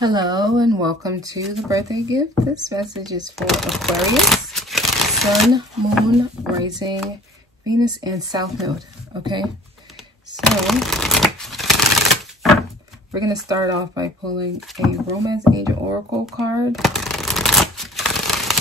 Hello and welcome to the birthday gift. This message is for Aquarius, Sun, Moon, Rising, Venus, and South Node. Okay, so we're going to start off by pulling a Romance Angel Oracle card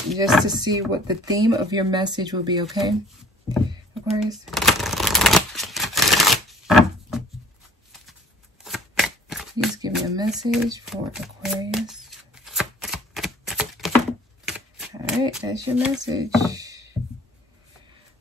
just to see what the theme of your message will be. Okay, Aquarius. Please give a message for Aquarius. All right, that's your message.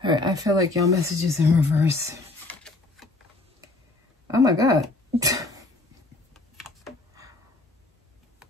All right, I feel like y'all messages in reverse. Oh my God.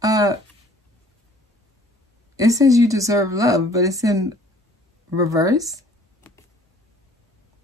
uh, it says you deserve love, but it's in reverse.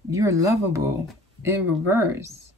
You're lovable in reverse.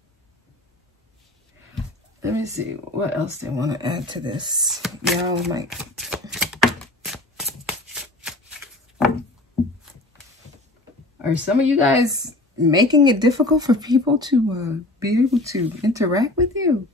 Let me see what else they want to add to this. Y'all might. Are some of you guys making it difficult for people to uh, be able to interact with you?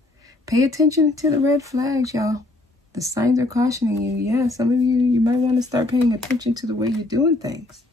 Pay attention to the red flags, y'all. The signs are cautioning you. Yeah, some of you, you might want to start paying attention to the way you're doing things.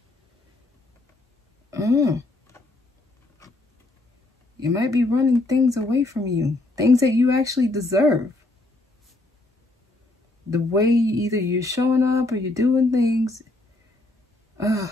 Mm. You might be running things away from you, things that you actually deserve. The way either you're showing up or you're doing things. Uh,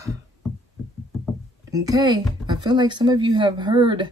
okay, I feel like some of you have heard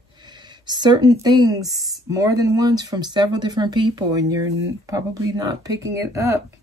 certain things more than once from several different people and you're probably not picking it up.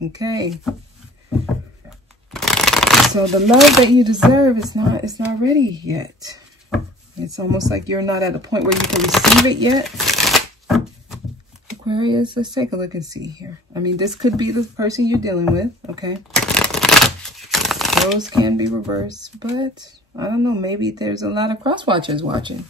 Okay. So the love that you deserve is not, it's not ready yet. It's almost like you're not at a point where you can receive it yet. Aquarius, let's take a look and see here. I mean, this could be the person you're dealing with, okay? Those can be reversed, but I don't know. Maybe there's a lot of cross watchers watching.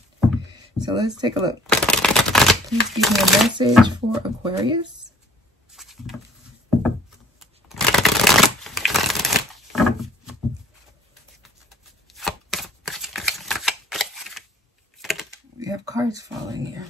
So let's take a look. Please give me a message for Aquarius. Have cards falling here.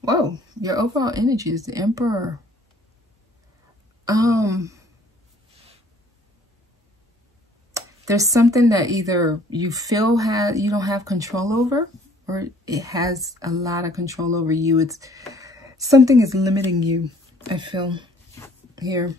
Whoa, your overall energy is the Emperor. Um, there's something that either you feel have you don't have control over or it has a lot of control over you. It's something is limiting you, I feel here.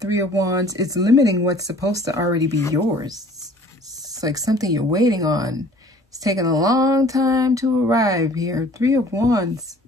Three of Wands, it's limiting what's supposed to already be yours. It's like something you're waiting on. It's taking a long time to arrive here. Three of Wands,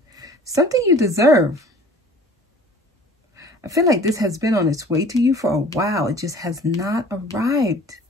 something you deserve. I feel like this has been on its way to you for a while. It just has not arrived.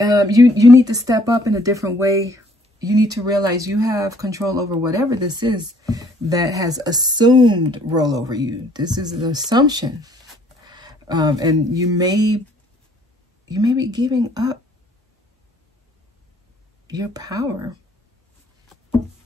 Um, you, you need to step up in a different way. You need to realize you have control over whatever this is that has assumed role over you. This is an assumption. Um, and you may, you may be giving up your power,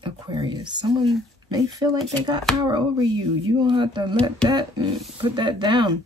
Aquarius. Someone may feel like they got power over you. You don't have to let that, mm, put that down.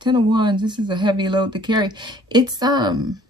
Ten of Wands, this is a heavy load to carry. It's, um,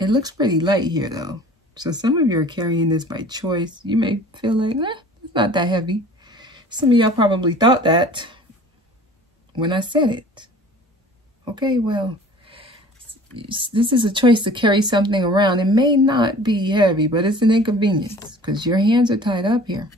it looks pretty light here though. So some of you are carrying this by choice. You may feel like, eh, it's not that heavy. Some of y'all probably thought that when I said it. Okay, well, this is a choice to carry something around. It may not be heavy, but it's an inconvenience because your hands are tied up here.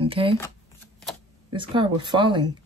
Okay? This card was falling.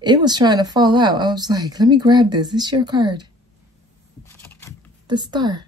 It was trying to fall out. I was like, let me grab this. It's your card. The star.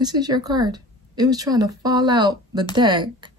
This is your card. It was trying to fall out the deck.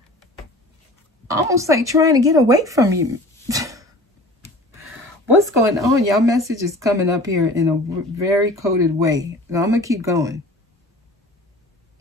Almost like trying to get away from you. What's going on? Y'all message is coming up here in a very coded way. I'm going to keep going.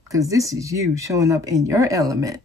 Because this is you showing up in your element,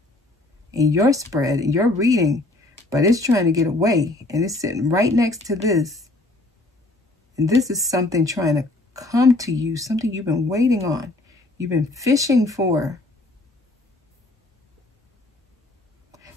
in your spread, in your reading. But it's trying to get away. And it's sitting right next to this. And this is something trying to come to you, something you've been waiting on you've been fishing for.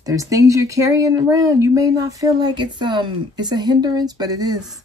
There's things you're carrying around. You may not feel like it's um it's a hindrance, but it is.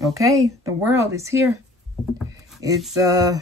Okay, the world is here. It's uh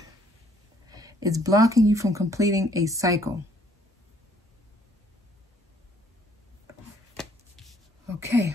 it's blocking you from completing a cycle. Okay,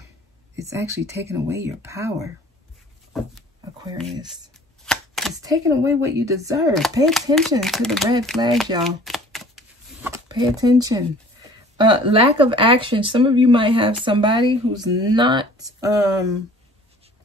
it's actually taking away your power, Aquarius. It's taking away what you deserve. Pay attention to the red flags, y'all. Pay attention. Uh, lack of action. Some of you might have somebody who's not um,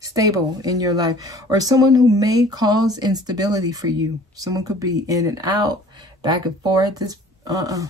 stable in your life or someone who may cause instability for you. Someone could be in and out, back and forth. This, uh-uh.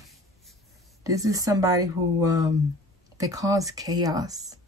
This is somebody who, um, they cause chaos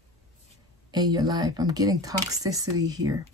in your life. I'm getting toxicity here.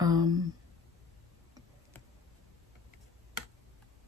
Um,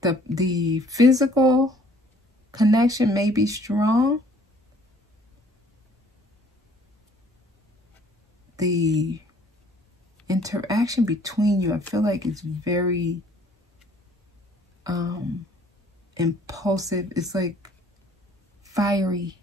the, the physical connection may be strong. The interaction between you, I feel like it's very um, impulsive. It's like fiery,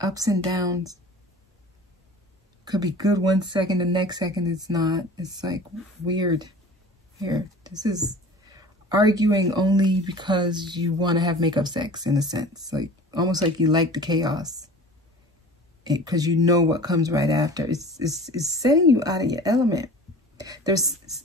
ups and downs. Could be good one second, the next second it's not. It's like weird. Here, this is arguing only because you want to have makeup sex in a sense. Like almost like you like the chaos. Because you know what comes right after. It's, it's, it's setting you out of your element. There's,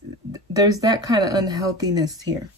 there's that kind of unhealthiness here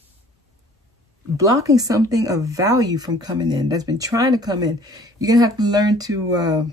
blocking something of value from coming in that's been trying to come in. You're going to have to learn to uh,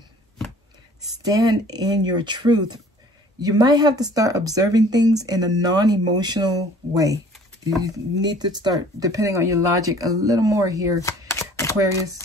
stand in your truth. You might have to start observing things in a non-emotional way. You need to start, depending on your logic, a little more here, Aquarius.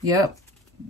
Yep,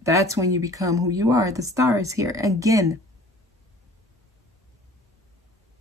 that's when you become who you are. The star is here. Again,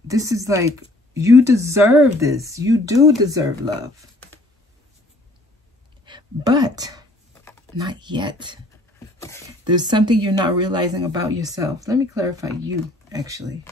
this is like you deserve this. You do deserve love. But not yet. There's something you're not realizing about yourself. Let me clarify you, actually.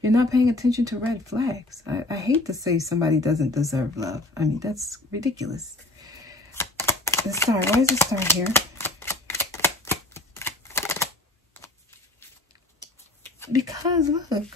You're not paying attention to red flags. I, I hate to say somebody doesn't deserve love. I mean, that's ridiculous. The star. Why is the star here? Because, look.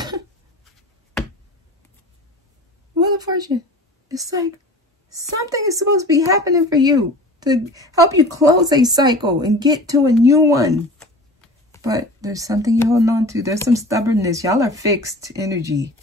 Wheel of Fortune. It's like something is supposed to be happening for you to help you close a cycle and get to a new one. But there's something you're holding on to. There's some stubbornness. Y'all are fixed energy.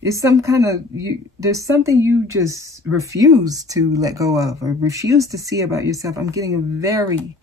It's some kind of, you. there's something you just refuse to let go of or refuse to see about yourself. I'm getting a very,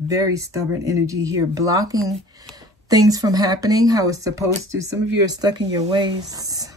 very stubborn energy here, blocking things from happening how it's supposed to. Some of you are stuck in your ways.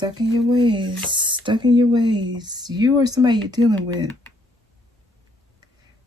Stuck in your ways. Stuck in your ways. You or somebody you're dealing with.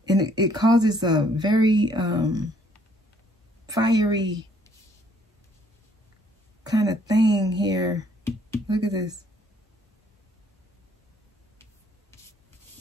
And it, it causes a very um, fiery kind of thing here. Look at this.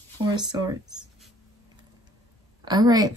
Four swords. All right.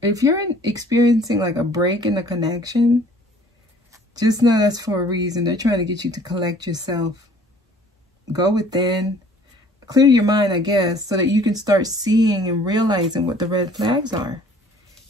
If you're experiencing like a break in the connection, just know that's for a reason. They're trying to get you to collect yourself. Go within. Clear your mind, I guess, so that you can start seeing and realizing what the red flags are.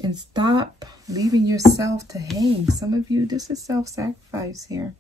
And stop leaving yourself to hang. Some of you, this is self-sacrifice here.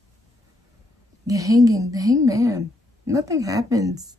You're hanging, the hangman. Nothing happens.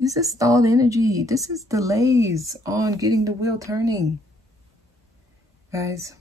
This is stalled energy. This is delays on getting the wheel turning. Guys,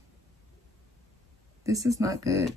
this is not good.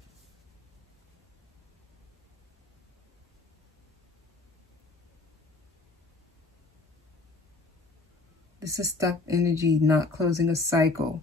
This is stuck energy not closing a cycle,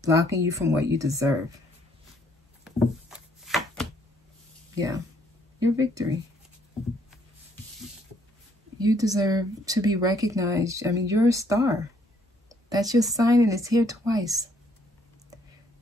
blocking you from what you deserve. Yeah, your victory. You deserve to be recognized. I mean, you're a star. That's your sign and it's here twice.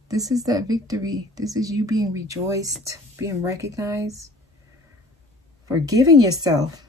This is that victory. This is you being rejoiced, being recognized, forgiving yourself,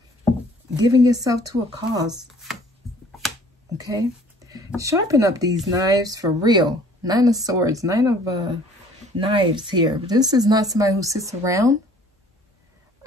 giving yourself to a cause. Okay? Sharpen up these knives for real. Nine of Swords, Nine of uh, knives here. This is not somebody who sits around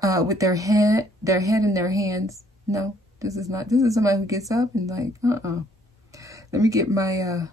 uh, with their head, their head in their hands. No, this is not. This is somebody who gets up and like, uh-uh. Let me get my uh,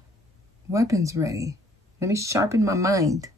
weapons ready. Let me sharpen my mind.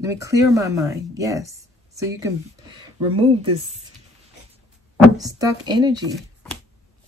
Let me clear my mind. Yes. So you can remove this stuck energy.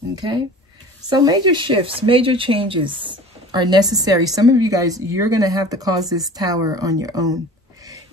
Okay. So major shifts, major changes are necessary. Some of you guys, you're going to have to cause this tower on your own.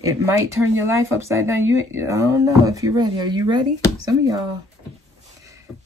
It might turn your life upside down. You, I don't know if you're ready. Are you ready? Some of y'all,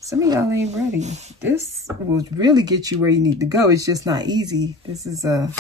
some of y'all ain't ready. This will really get you where you need to go. It's just not easy. This is a,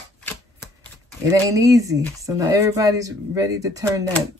it ain't easy. So not everybody's ready to turn that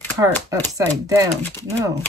cart upside down. No,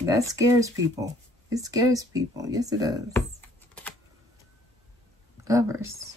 that scares people. It scares people. Yes, it does. Lovers.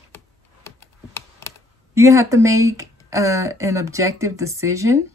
You have to make uh, an objective decision.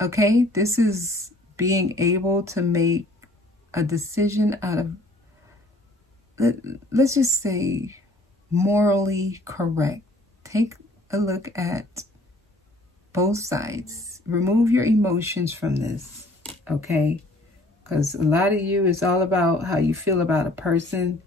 Okay, this is being able to make a decision out of, let, let's just say, morally correct. Take a look at both sides. Remove your emotions from this, okay? Because a lot of you is all about how you feel about a person.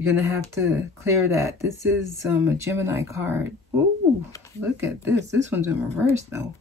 You're going to have to clear that. This is um, a Gemini card. Ooh, look at this. This one's in reverse, though.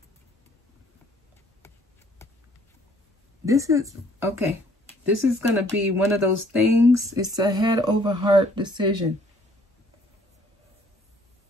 This is, okay. This is going to be one of those things. It's a head over heart decision.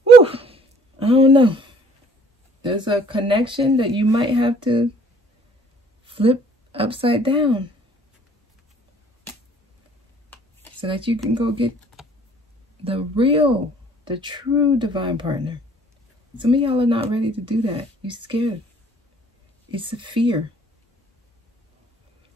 Whew. I don't know. There's a connection that you might have to flip upside down. So that you can go get the real, the true divine partner. Some of y'all are not ready to do that. You're scared. It's a fear.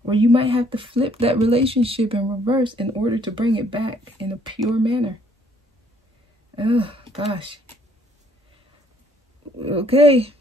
Or you might have to flip that relationship in reverse in order to bring it back in a pure manner. Oh, gosh okay,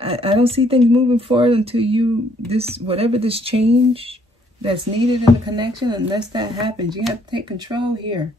I, I don't see things moving forward until you, this, whatever this change that's needed in the connection, unless that happens, you have to take control here.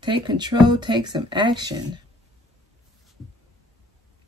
Take control, take some action.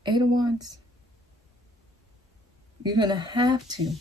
Eight of Wands. You're going to have to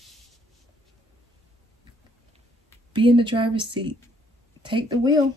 be in the driver's seat. Take the wheel.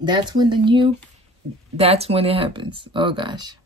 That's when the new, that's when it happens. Oh gosh.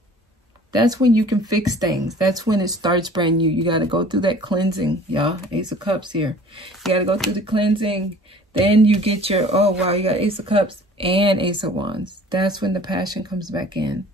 That's when you can fix things. That's when it starts brand new. You got to go through that cleansing, y'all. Ace of Cups here. You got to go through the cleansing. Then you get your, oh wow, you got Ace of Cups and Ace of Wands. That's when the passion comes back in.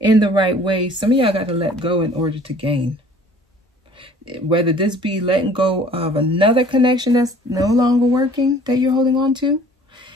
In the right way. Some of y'all got to let go in order to gain. Whether this be letting go of another connection that's no longer working that you're holding on to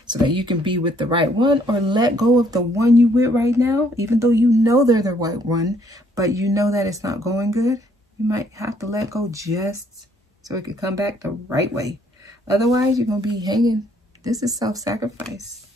so that you can be with the right one or let go of the one you with right now, even though you know they're the right one, but you know that it's not going good. You might have to let go just so it could come back the right way. Otherwise, you're going to be hanging. This is self-sacrifice.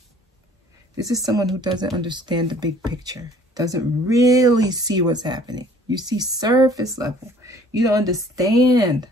This is someone who doesn't understand the big picture, doesn't really see what's happening. You see surface level. You don't understand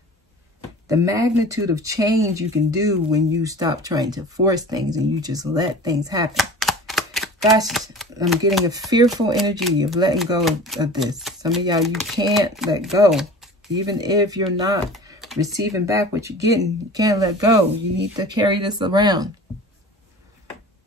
the magnitude of change you can do when you stop trying to force things and you just let things happen. That's, I'm getting a fearful energy of letting go of, of this. Some of y'all, you can't let go. Even if you're not receiving back what you're getting, you can't let go. You need to carry this around.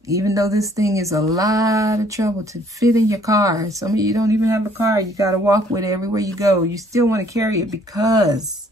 Even though this thing is a lot of trouble to fit in your car. Some of you don't even have a car. You got to walk with it everywhere you go. You still want to carry it because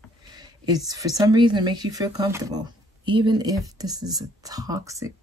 it's for some reason it makes you feel comfortable. Even if this is a toxic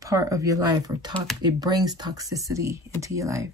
part of your life or talk it brings toxicity into your life.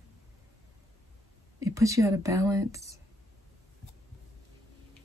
It puts you out of balance.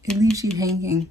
It leaves you hanging.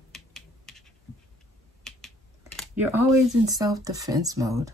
You're always in self-defense mode.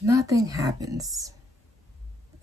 Nothing happens.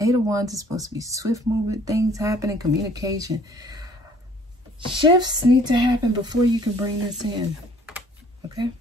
Eight of Wands is supposed to be swift movement, things happening, communication. Shifts need to happen before you can bring this in. Okay?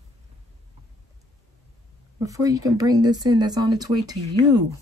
Before you can bring this in that's on its way to you,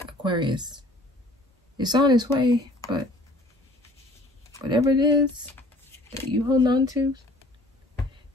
Aquarius. It's on its way, but whatever it is that you hold on to,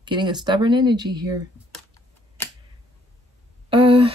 getting a stubborn energy here. Uh,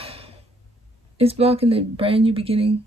it's blocking the brand new beginning,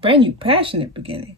brand new passionate beginning.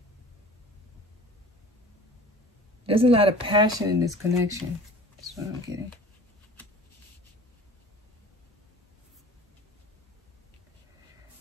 There's a lot of passion in this connection. That's what I'm getting.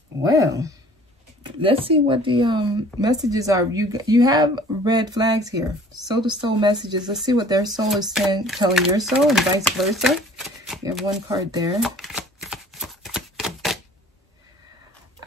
Well, let's see what the um messages are. You you have red flags here. Soul to soul messages. Let's see what their soul is saying, telling your soul, and vice versa. You have one card there.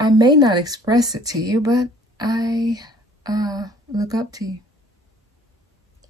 I may not express it to you, but I uh, look up to you.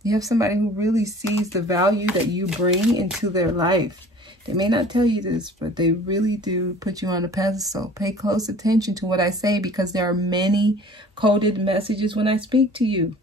You have somebody who really sees the value that you bring into their life. They may not tell you this, but they really do put you on a pedestal. Pay close attention to what I say because there are many coded messages when I speak to you.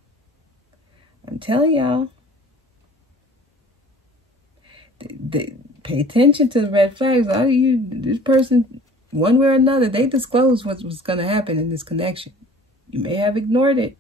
I'm telling y'all. They, they, pay attention to the red flags. Do you, this person, one way or another, they disclose what was going to happen in this connection. You may have ignored it.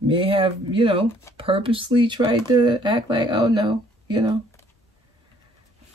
You may have, you know, purposely tried to act like, oh no, you know,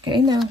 Okay, now.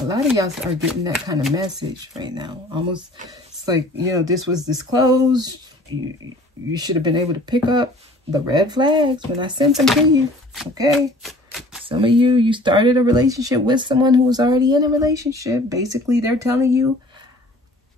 A lot of y'all are getting that kind of message right now. Almost, it's like, you know, this was disclosed. You, you should have been able to pick up the red flags when I sent them to you. Okay? Some of you, you started a relationship with someone who was already in a relationship. Basically, they're telling you,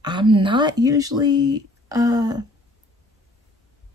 I'm not usually uh,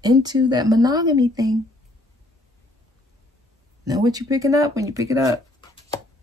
into that monogamy thing. Know what you're picking up when you pick it up.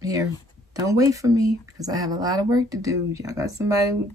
Here, don't wait for me because I have a lot of work to do. Y'all got somebody who,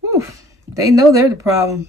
whew, they know they're the problem.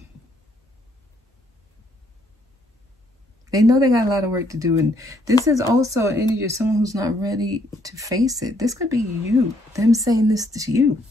They know they got a lot of work to do. And this is also an energy of someone who's not ready to face it. This could be you, them saying this to you.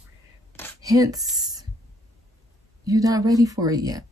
Hence, you're not ready for it yet.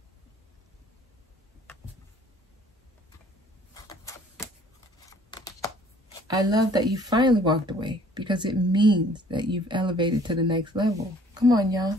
I love that you finally walked away because it means that you've elevated to the next level. Come on, y'all.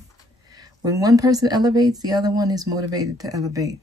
When one person elevates, the other one is motivated to elevate.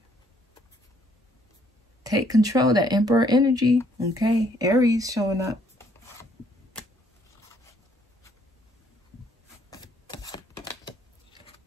Take control, that emperor energy. Okay, Aries showing up.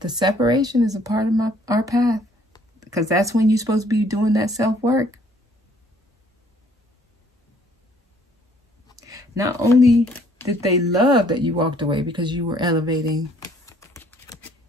The separation is a part of my our path because that's when you're supposed to be doing that self-work. Not only did they love that you walked away because you were elevating,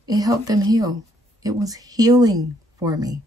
it helped them heal. It was healing for me.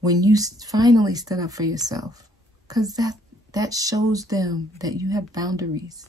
When you finally stood up for yourself, because that, that shows them that you have boundaries.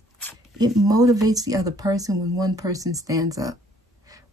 It motivates the other person when one person stands up.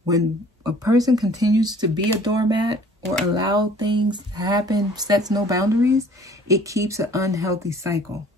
When a person continues to be a doormat or allow things to happen, sets no boundaries, it keeps an unhealthy cycle.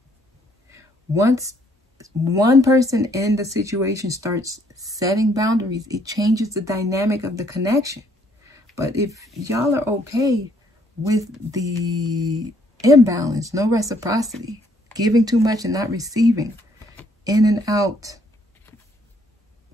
Once one person in the situation starts setting boundaries, it changes the dynamic of the connection. But if y'all are okay with the imbalance, no reciprocity, giving too much and not receiving, in and out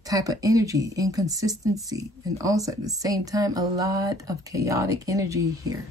type of energy, inconsistency, and also at the same time, a lot of chaotic energy here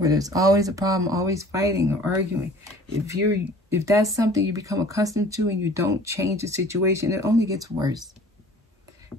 where there's always a problem, always fighting or arguing. If you're if that's something you become accustomed to and you don't change the situation, it only gets worse.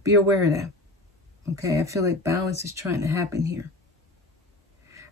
Be aware of that. Okay, I feel like balance is trying to happen here.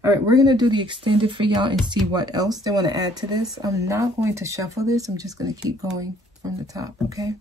All right, we're going to do the extended for y'all and see what else they want to add to this. I'm not going to shuffle this. I'm just going to keep going from the top, okay?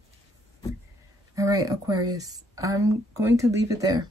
All right, Aquarius, I'm going to leave it there.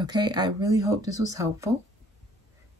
Okay, I really hope this was helpful.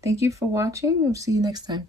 Thank you for watching. We'll see you next time.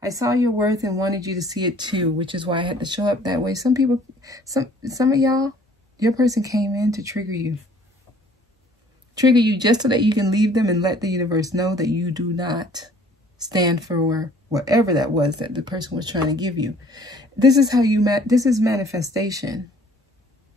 I saw your worth and wanted you to see it too, which is why I had to show up that way. Some people, some some of y'all, your person came in to trigger you. Trigger you just so that you can leave them and let the universe know that you do not stand for whatever that was that the person was trying to give you. This is how you, ma this is manifestation.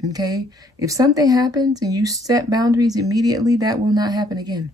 Okay? If something happens and you set boundaries immediately, that will not happen again.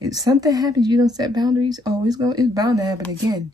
If something happens, you don't set boundaries, oh, it's, it's bound to happen again.